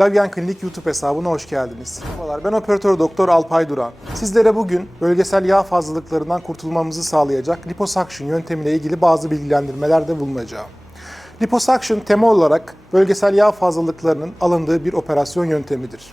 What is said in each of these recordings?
Lavyan Klinik YouTube hesabına hoş geldiniz. Merhabalar, ben operatör doktor Alpay Duran. Sizlere bugün bölgesel yağ fazlalıklarından kurtulmamızı sağlayacak liposuction yöntemiyle ilgili bazı bilgilendirmelerde bulunacağım. Liposuction temel olarak bölgesel yağ fazlalıklarının alındığı bir operasyon yöntemidir.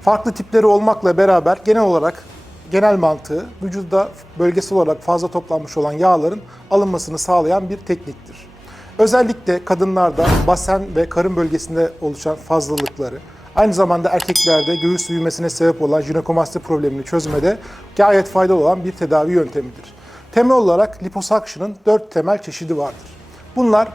Farklı tipleri olmakla beraber genel olarak genel mantığı vücutta bölgesel olarak fazla toplanmış olan yağların alınmasını sağlayan bir tekniktir. Özellikle kadınlarda basen ve karın bölgesinde oluşan fazlalıkları, aynı zamanda erkeklerde göğüs büyümesine sebep olan jinekomasti problemini çözmede gayet faydalı olan bir tedavi yöntemidir. Temel olarak liposuction'ın dört temel çeşidi vardır. Bunlar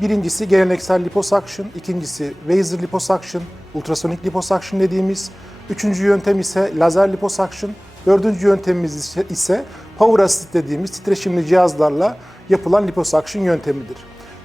birincisi geleneksel liposuction, ikincisi laser liposuction, ultrasonik liposuction dediğimiz, üçüncü yöntem ise lazer liposuction, dördüncü yöntemimiz ise- power assist dediğimiz titreşimli cihazlarla yapılan liposuction yöntemidir.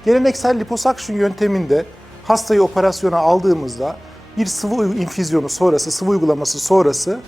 Geleneksel liposuction yönteminde hastayı operasyona aldığımızda bir sıvı infüzyonu sonrası, sıvı uygulaması sonrası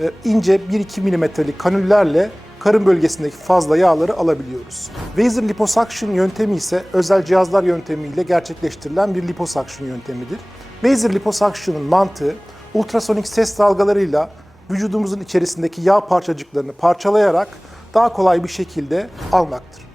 e, ince 1-2 milimetrelik kanüllerle karın bölgesindeki fazla yağları alabiliyoruz. Laser liposuction yöntemi ise özel cihazlar yöntemiyle gerçekleştirilen bir liposuction yöntemidir. Laser liposuction'ın mantığı ultrasonik ses dalgalarıyla vücudumuzun içerisindeki yağ parçacıklarını parçalayarak daha kolay bir şekilde almaktır.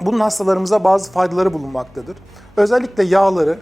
Bunun hastalarımıza bazı faydaları bulunmaktadır. Özellikle yağları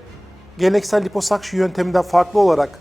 geleneksel liposuction yönteminden farklı olarak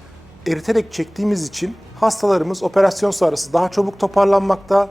eriterek çektiğimiz için hastalarımız operasyon sonrası daha çabuk toparlanmakta,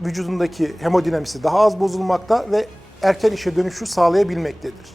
vücudundaki hemodinamisi daha az bozulmakta ve erken işe dönüşü sağlayabilmektedir.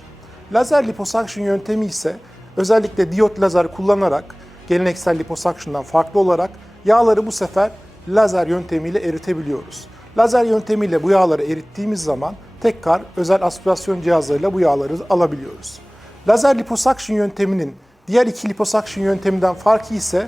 Lazer liposuction yöntemi ise özellikle diyot lazer kullanarak geleneksel liposuction'dan farklı olarak yağları bu sefer lazer yöntemiyle eritebiliyoruz. Lazer yöntemiyle bu yağları erittiğimiz zaman tekrar özel aspirasyon cihazlarıyla bu yağları alabiliyoruz. Lazer liposuction yönteminin diğer iki liposuction yönteminden farkı ise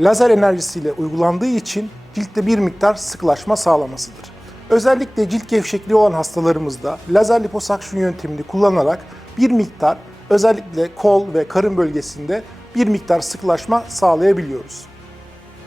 lazer enerjisiyle uygulandığı için ciltte bir miktar sıkılaşma sağlamasıdır. Özellikle cilt gevşekliği olan hastalarımızda lazer liposuction yöntemini kullanarak bir miktar özellikle kol ve karın bölgesinde bir miktar sıkılaşma sağlayabiliyoruz.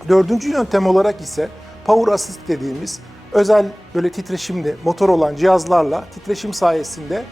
Dördüncü yöntem olarak ise Power Assist dediğimiz özel böyle titreşimli motor olan cihazlarla titreşim sayesinde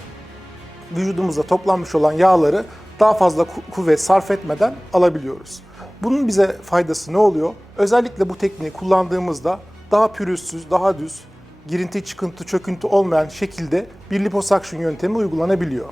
vücudumuzda toplanmış olan yağları daha fazla ku- kuvvet sarf etmeden alabiliyoruz. Bunun bize faydası ne oluyor? Özellikle bu tekniği kullandığımızda daha pürüzsüz, daha düz, girinti, çıkıntı, çöküntü olmayan şekilde bir liposuction yöntemi uygulanabiliyor.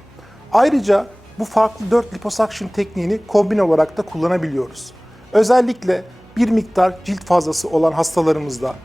Ayrıca bu farklı 4 liposuction tekniğini kombin olarak da kullanabiliyoruz. Özellikle bir miktar cilt fazlası olan hastalarımızda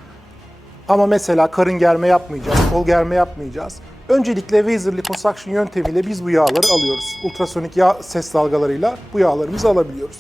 ama mesela karın germe yapmayacağız, kol germe yapmayacağız. Öncelikle laser liposuction yöntemiyle biz bu yağları alıyoruz. Ultrasonik yağ ses dalgalarıyla bu yağlarımızı alabiliyoruz.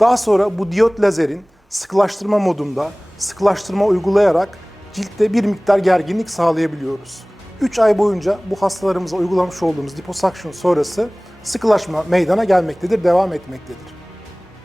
Daha sonra bu diyot lazerin sıkılaştırma modunda sıkılaştırma uygulayarak ciltte bir miktar gerginlik sağlayabiliyoruz. 3 ay boyunca bu hastalarımıza uygulamış olduğumuz liposuction sonrası sıkılaşma meydana gelmektedir, devam etmektedir.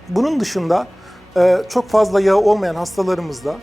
Bunun dışında e, çok fazla yağı olmayan hastalarımızda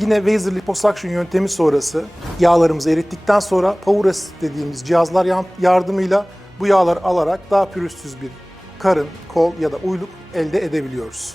yine laser liposuction yöntemi sonrası yağlarımızı erittikten sonra power assist dediğimiz cihazlar yardımıyla bu yağları alarak daha pürüzsüz bir karın, kol ya da uyluk elde edebiliyoruz.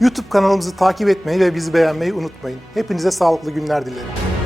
YouTube kanalımızı takip etmeyi ve bizi beğenmeyi unutmayın. Hepinize sağlıklı günler dilerim.